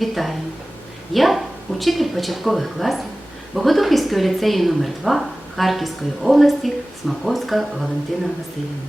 Вітаю! Я учитель початкових класів Богодухівського ліцею номер 2 Харківської області Смаковська Валентина Васильівна.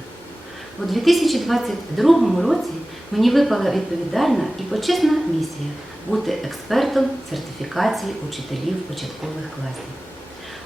У 2022 році мені випала відповідальна і почесна місія бути експертом сертифікації учителів початкових класів.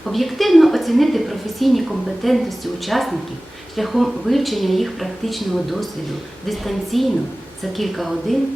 Об'єктивно оцінити професійні компетентності учасників шляхом вивчення їх практичного досвіду дистанційно за кілька годин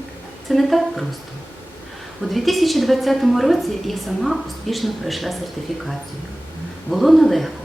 це не так просто. У 2020 році я сама успішно пройшла сертифікацію. Було нелегко,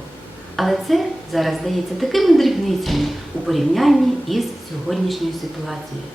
але це зараз здається такими дрібницями у порівнянні із сьогоднішньою ситуацією,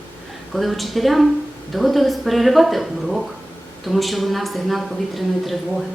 коли учителям доводилось переривати урок, тому що лунав сигнал повітряної тривоги,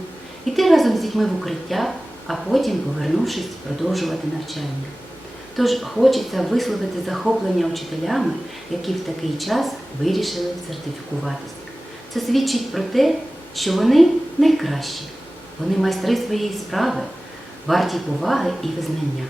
йти разом з дітьми в укриття, а потім, повернувшись, продовжувати навчання. Тож хочеться висловити захоплення учителями, які в такий час вирішили сертифікуватися. Це свідчить про те, що вони найкращі, вони майстри своєї справи, варті поваги і визнання.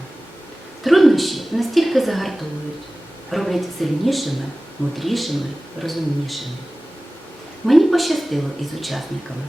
Труднощі настільки загартовують, роблять сильнішими, мудрішими, розумнішими. Мені пощастило із учасниками.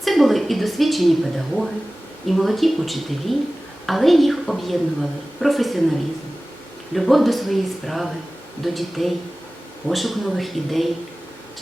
Це були і досвідчені педагоги, і молоді учителі, але їх об'єднували професіоналізм, любов до своєї справи, до дітей, пошук нових ідей,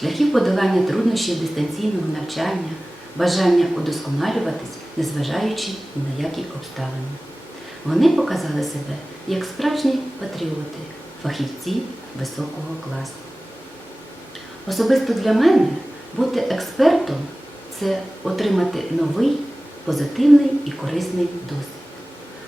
шляхів подолання труднощів дистанційного навчання, бажання удосконалюватись, незважаючи ні на які обставини. Вони показали себе як справжні патріоти, фахівці високого класу. Особисто для мене бути експертом це отримати новий, позитивний і корисний досвід.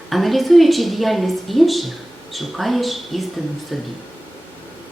Аналізуючи діяльність інших, шукаєш істину в собі.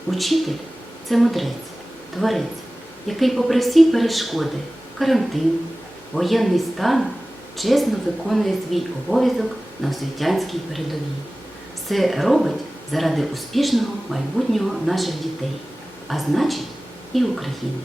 Учитель це мудрець, творець, який, попри всі перешкоди, карантин, воєнний стан, чесно виконує свій обов'язок на освітянській передовій. Все робить заради успішного майбутнього наших дітей, а значить і України.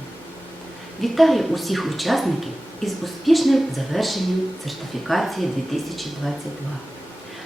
Вітаю усіх учасників із успішним завершенням сертифікації 2022.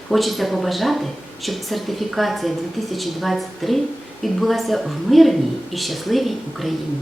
Хочеться побажати, щоб сертифікація 2023 відбулася в мирній і щасливій Україні,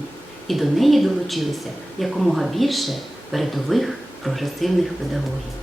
і до неї долучилися якомога більше передових прогресивних педагогів.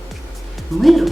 Миру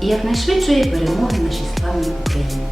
і якнайшвидшої перемоги нашій славній Україні.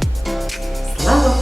Слава